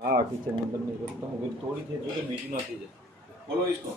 हाँ किचन में बनने करता हूँ फिर थोड़ी देर जो बीच में आती है खोलो इसको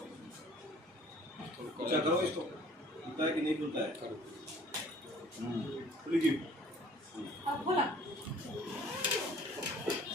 अच्छा करो इसको खुलता है कि नहीं खुलता है खुल गई अब बोला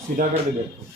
सीधा कर दे देखो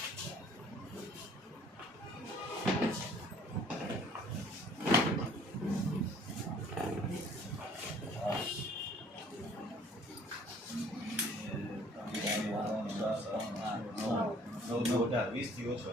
નવ નવ અઢાર વીસથી ઓછો.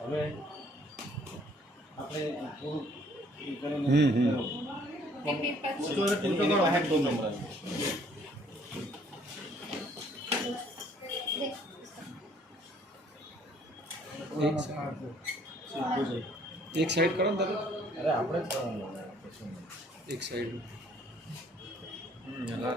હવે આપણે થોડું કરીને દો નંબર એક સાઈડ કરો ને દાદા. અરે આપણે જ કરવાનું એક સાઈડ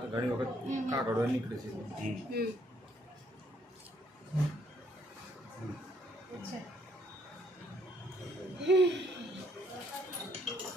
ઘણી વખત કાગળો નીકળે છે.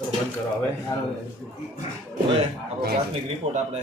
બંધ કરો હવે. હવે આપણો પ્રાથમિક રિપોર્ટ આપણે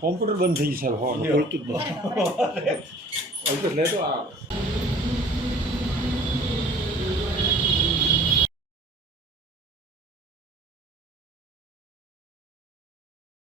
કોમ્પ્યુટર બંધ થઈ જશે હવે ખોલતું જ નહીં બરાબર લે તો આ